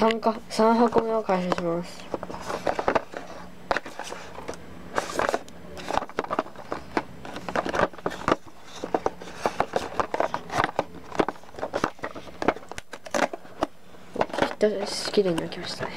3か3箱目を開始します。きれいに開きましたね。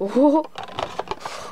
おほほ。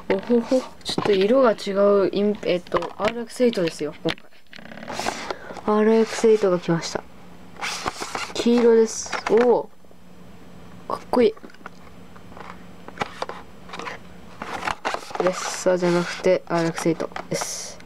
おほほ。ちょっと色が違うインえっと RX8 ですよ今回。RX8 が来ました。黄色です。おお。かっこいい。レッサーじゃなくて RX8 です。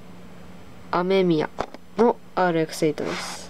雨宮の RX8 です。